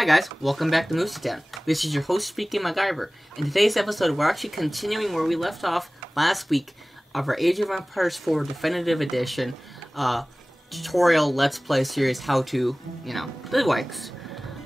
Hi guys, welcome back to Moosey Town. This is your host speaking MacGyver. In today's episode, we're actually continuing where we left off last week of our Age of Empires 4 Definitive Edition uh, tutorial Let's Play series, how to, you know, the likes.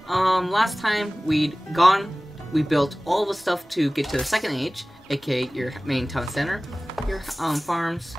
Um, last time we'd gone, we built all the stuff to get to the second age, aka your main town center, your um, farms.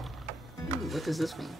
Ooh, what does this mean?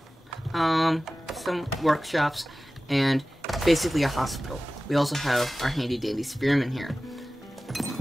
Um, some workshops, and basically a hospital. We also have our handy dandy spearmen here.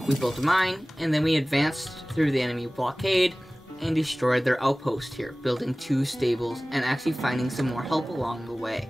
We built a mine, and then we advanced through the enemy blockade and destroyed their outpost here, building two stables and actually finding some more help along the way.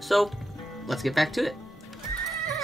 So, let's get back to it.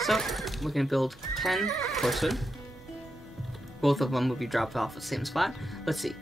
So, we're going to build 10 horsemen. Both of them will be dropped off at the same spot. Let's see.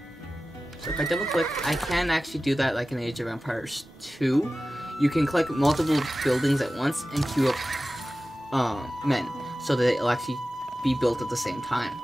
So if I double click, I can actually do that like in Age of Empires 2. You can click multiple buildings at once and queue up uh, men, so that it'll actually be built at the same time.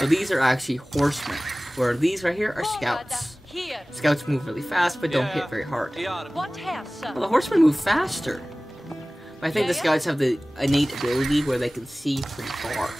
So these are actually horsemen, where these right here are scouts. Scouts move really fast, but don't hit very hard. Well, the horsemen move faster. But I think the scouts have the innate ability where they can see pretty far.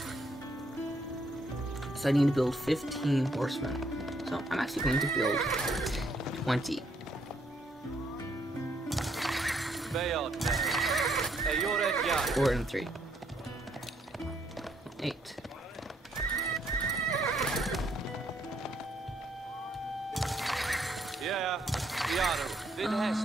So I need to build 15 horsemen. So I'm actually going to build 20. Four and three. Eight.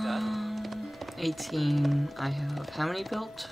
Um, 18. I have how many built?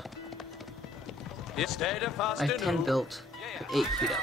I have 10 built. 8 queued up.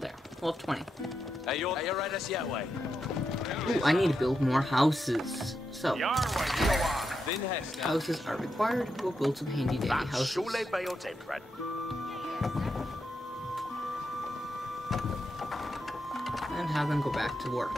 There. Well, 20. Ooh, I need to build more houses. So, houses are required. We'll build some handy dandy houses. And have them go back to work.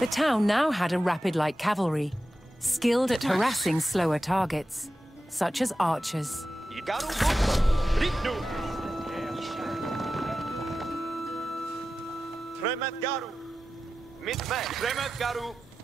The town now had a rapid light cavalry, skilled at harassing slower targets, such as archers.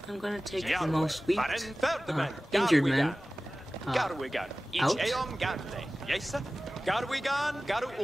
I'm gonna take the most weak, uh, injured men uh, out.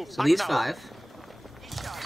So these five,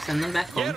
send them back home.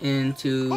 Into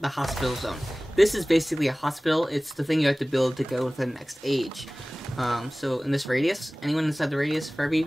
the hospital zone. This is basically a hospital. It's the thing you have to build to go to the next age. Um, so in this radius, anyone inside the radius for every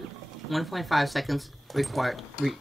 1.5 seconds require re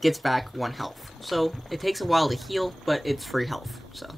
gets back one health. So it takes a while to heal, but it's free health. So.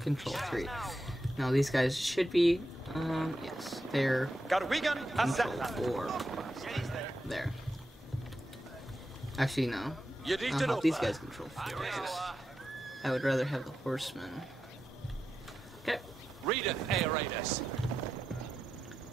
Control three. Now these guys should be, um, yes, they're control four. There. Actually, no. I'll have these guys control. I would rather have the horsemen. Okay.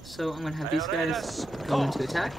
So I'm gonna have these guys go into attack.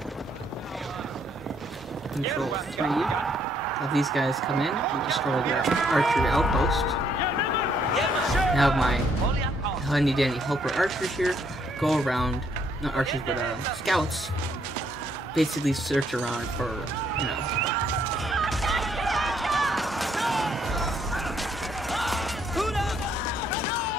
Control three. Have these guys come in and destroy their archery outpost. Now have my handy dandy helper archers here go around, not archers but uh, scouts, basically search around for, you know,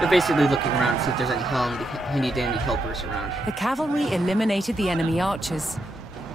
They're basically looking around to see if there's any handy dandy helpers around. The cavalry eliminated the enemy archers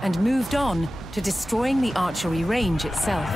and moved on to destroying the archery range itself.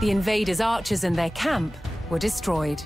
The invaders' archers and their camp were destroyed.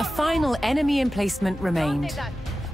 A final enemy emplacement remained,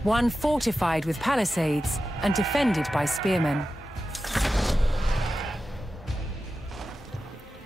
one fortified with palisades and defended by spearmen.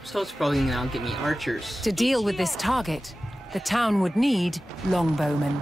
So it's probably now give me archers. To deal with this target, the town would need longbowmen.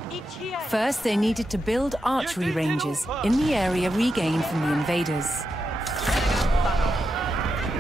First, they needed to build archery ranges in the area regained from the invaders.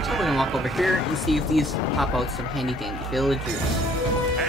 So we're gonna walk over here and see if these pop out some handy dandy villagers.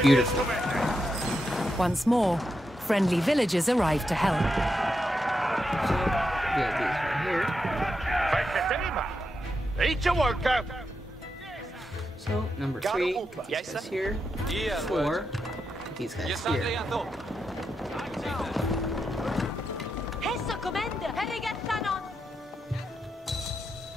Beautiful. Once more, friendly villagers arrive to help. So, these right here. Eat your worker. So, number three, these Yes, guys here. Four, these guys here. Hessa commander, Heligathanon!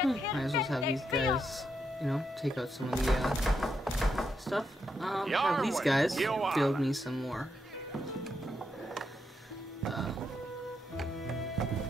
Hmm, might as well have these guys, you know, take out some of the uh, stuff. Um, have these guys build me some more. Uh,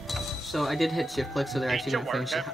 so I did hit shift click, so they're actually gonna finish the,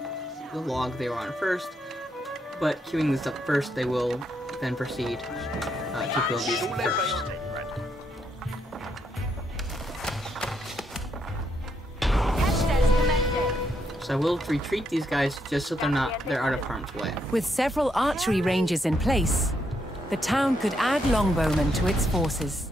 the log they were on first. But queuing this up first, they will then proceed uh, to build these first. So I will retreat these guys just so they're not they're out of harm's way. With several archery ranges in place, the town could add longbowmen to its forces.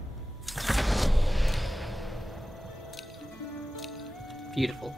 Beautiful.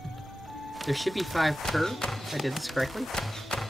There should be five per, if I did this correctly.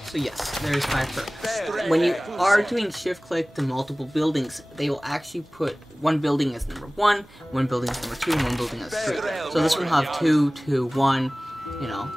So yes, there's five per. When you are doing shift click to multiple buildings, they will actually put one building as number one, one building as number two, and one building as three. So this one will have two, two, one, you know,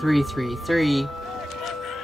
three, three, three,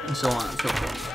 and so on and so forth.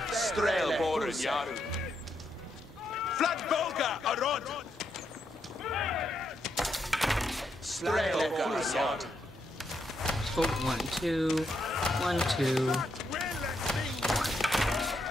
Strelboren Yaru. Flatboga Arod. Strelboren Yaru. So one, two, one, two.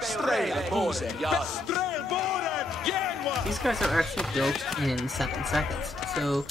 Strelboren Yaru. Strelboren These guys are actually built in seven seconds. So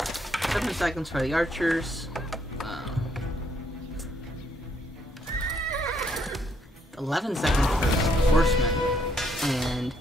seven seconds for the archers. Um, Eleven seconds for the horsemen, and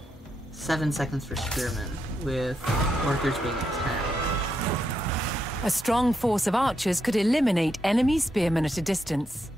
seven seconds for spearmen, with archers being at ten. A strong force of archers could eliminate enemy spearmen at a distance,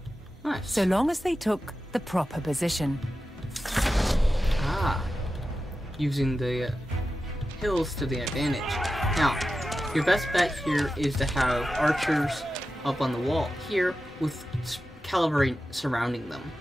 Nice. so long as they took the proper position. Ah, using the uh, hills to the advantage. Now, your best bet here is to have archers up on the wall here with cavalry surrounding them.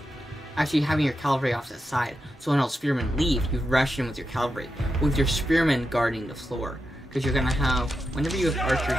Actually, having your cavalry off to the side, so when all spearmen leave, you rush in with your cavalry, with your spearmen guarding the floor. Because you're gonna have, whenever you have archers in,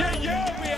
Yeah, yeah, we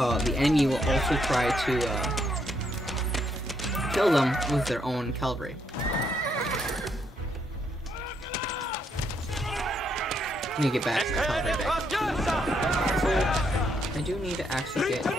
are. uh, the enemy will also try to uh, kill them with their own cavalry. Let me get back to the cavalry back. So, I do need to actually get to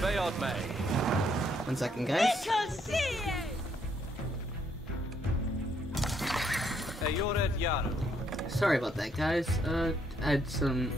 Bayard May. One second, guys. Sorry about that, guys. Uh, I had some.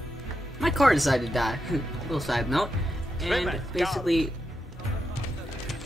My car decided to die. Little side note, and basically,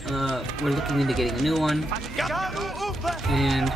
uh, we're looking into getting a new one, and.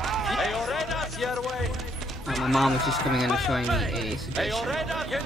Uh, my mom was just coming in and showing me a suggestion.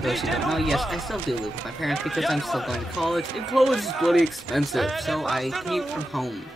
Those who don't know, yes, I still do live with my parents because I'm still going to college, and college is bloody expensive, so I commute from home.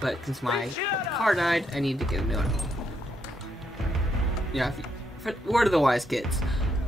But since my car died, I need to get a new one. Yeah, if you, word of the wise kids,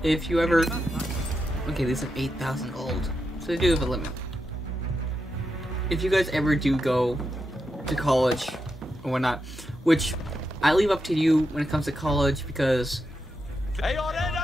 if you ever... Okay, these are 8,000 gold, so they do have a limit. If you guys ever do go to college or whatnot, which I leave up to you when it comes to college because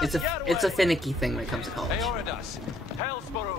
it's a it's a finicky thing when it comes to college.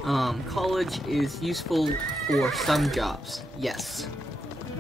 Um, college is useful for some jobs, yes,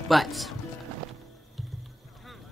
but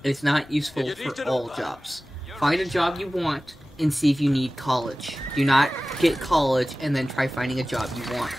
it's not useful for all jobs. Find a job you want and see if you need college. Do not get college and then try finding a job you want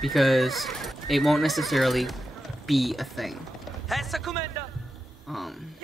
because it won't necessarily be a thing. Um,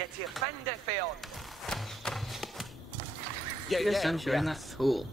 Yet your fender failed. Yeah, you guys yeah, done showing that? Cool.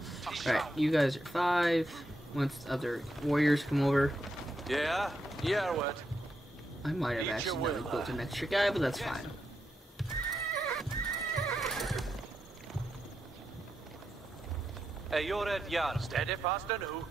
Alright, you guys are five. Once other warriors come over, Yeah. yeah, what? I might have Eat accidentally built an extra guy, but that's fine. Ayored Yaru. Steady fast and who?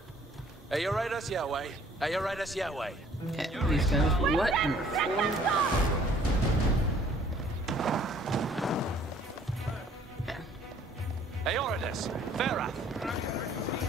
Ayoredas Yarway. Ayoredas Yarway. Okay, these guys were what? Number four.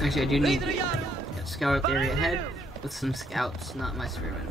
Actually, I do need to scout the area ahead with some scouts, not my spearmen.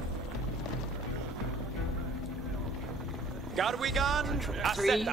God we gone. Three.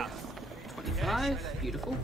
25. Beautiful.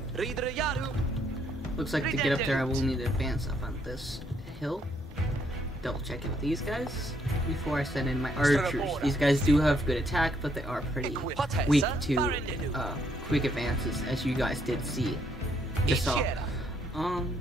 Looks like to get up there, I will need to advance up on this hill. double check it with these guys before I send in my archers. These guys do have good attack, but they are pretty weak to uh, quick advances, as you guys did see. Just saw. Um.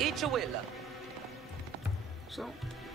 Each a will. So,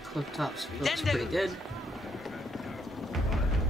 cliff-tops looks pretty good.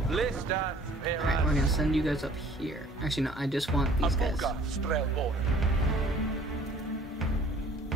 Listat Alright, we're gonna send you guys up here. Actually, no, I just want these guys. Abuga Strelbor.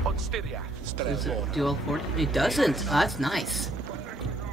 Does it Strelbor. do all 40? It doesn't! Oh, that's nice.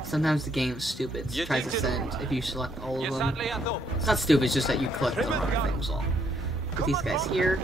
Sometimes the game is stupid. It tries to send if you select all of them. It's not stupid, it's just that you collect the wrong things all. Put these guys here,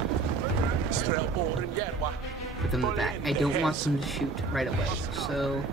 Strelbor in Yerwa. put them in the back. I don't want them to shoot right away. So,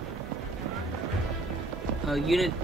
a unit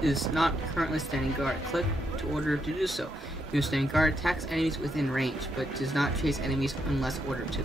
is not currently standing guard. Click to order to do so. Unit standing guard attacks enemies within range, but does not chase enemies unless ordered to.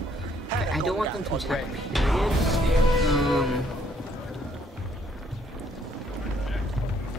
I don't want them to attack. Period. Um,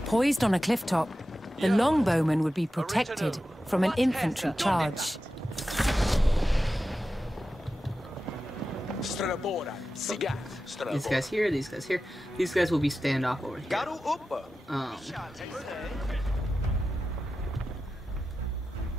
Poised on a cliff top, the longbowmen would be protected from an infantry charge. These guys here, these guys here. These guys will be standoff over here. Um,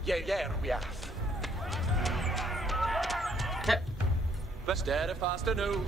Yeah, yeah, yeah. okay. Bestäde faster nu.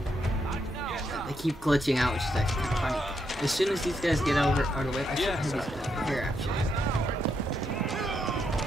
They keep glitching out, which is actually kind of funny. As soon as these guys get over out of the way, I should Yeah, have these sir. guys over here actually.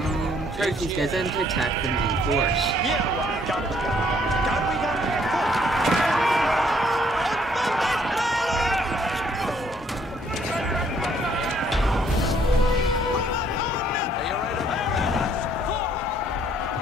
Um, charge these guys in to attack the main force. Yerwa. Garu. Garu igen. Är jag redo?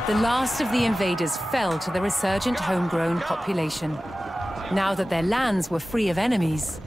The last of the invaders fell to the resurgent homegrown population. Now that their lands were free of enemies,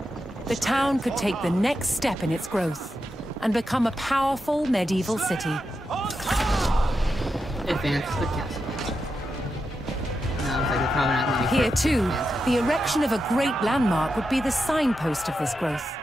the town could take the next step in its growth and become a powerful medieval city. Advance the castle. No, like they're probably not going to be Here, too, the erection of a great landmark would be the signpost of this growth.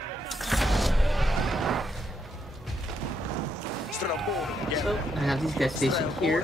So, I have these guys stationed here.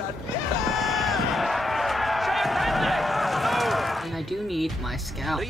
And I do need my scout.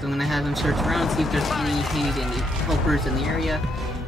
So I'm gonna have him search around, see if there's any handy dandy helpers in the area,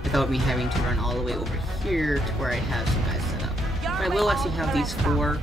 without me having to run all the way over here to where I have some guys set up. But I will actually have these four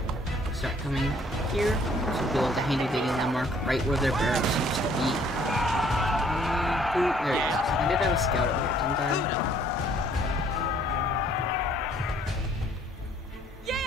start coming here, so build a handy dandy landmark right where their barracks used to be. Uh, ooh, there it is. I did have a scout over here, didn't I?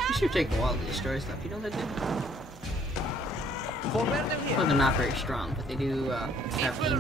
You should take a while to destroy stuff, you know that dude? Well, they're not very strong, but they do uh, have. Rider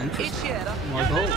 Interesting. More gold.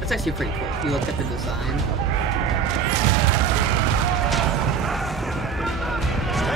That's actually pretty cool. If you look at the design.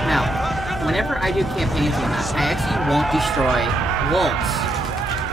Now, whenever I do campaigns on that, I actually won't destroy walls.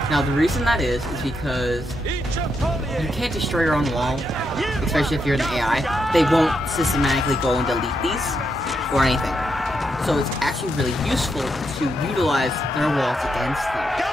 Now, the reason that is, is because you can't destroy your own wall, especially if you're an AI. They won't systematically go and delete these or anything. So it's actually really useful to utilize their walls against them.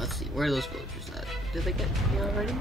Let's see, where are those villagers at? Did they get here already?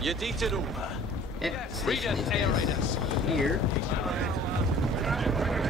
Ge dit Europa. Yeah, station Readers, these är jag guys readers. here.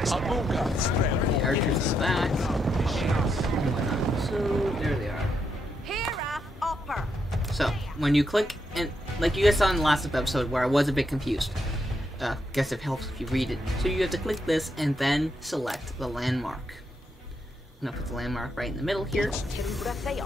The archers in the back. And whatnot. So, there they are. Here, upper. So, when you click, and like you guys saw in the last episode where I was a bit confused, uh, guess it helps if you read it. So you have to click this and then select the landmark. I'm gonna put the landmark right in the middle here,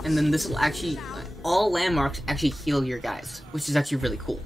and then this will actually, uh, all landmarks actually heal your guys, which is actually really cool.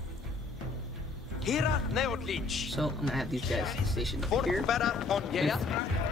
So I'm gonna have these guys stationed here, Fortbära on yeah.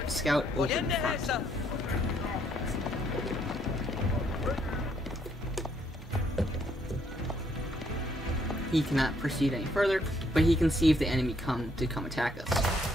scout Och open front. He cannot proceed any further, but he can see if the enemy come to come attack us.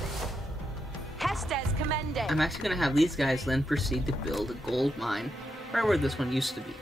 I'm actually gonna have these guys then proceed to build a gold mine right where this one used to be.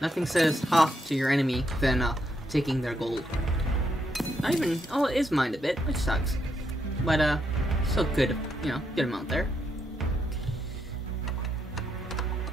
Nothing says ha to your enemy than uh, taking their gold. Not even oh it is mined a bit, which sucks. But uh still good, you know, good amount there.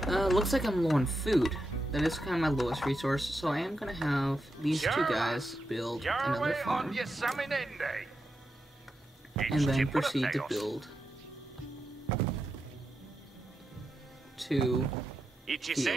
Uh, looks like I'm low on food. That is kind of my lowest resource, so I am gonna have these two guys build another farm, and then proceed to build two fields.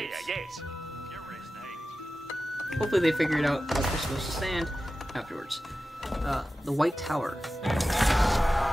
Hopefully they figured out what they're supposed to stand afterwards. Uh, the White Tower.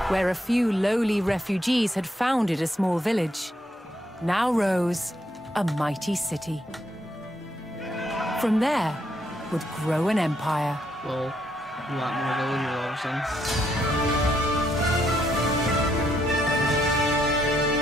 Where a few lowly refugees had founded a small village, now rose a mighty city. From there would grow an empire. Well, a lot more villagers all of a sudden.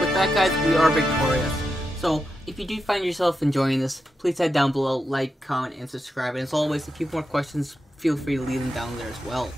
With that, guys, we are victorious. So, if you do find yourself enjoying this, please head down below, like, comment, and subscribe. And as always, if you have more questions, feel free to leave them down there as well.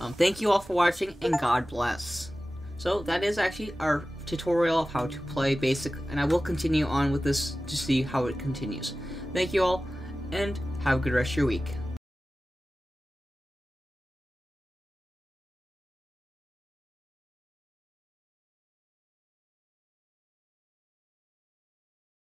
Um, thank you all for watching, and God bless. So, that is actually our tutorial of how to play basic, and I will continue on with this to see how it continues. Thank you all, and have a good rest of your week.